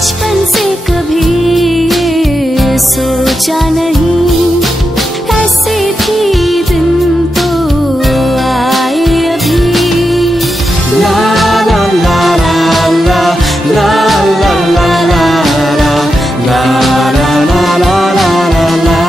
बचपन से कभी ये सोचा नहीं ऐसे भी दिन तो आए अभी ला ला ला ला ला ला ला ला ला ला ला ला ला ला ला ला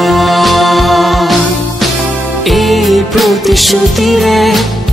এই প্ৰতিশ্ৰুতিৰে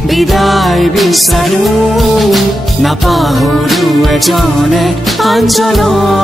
বিদায় বিচাৰো নাপাহৰো এজনে 안전한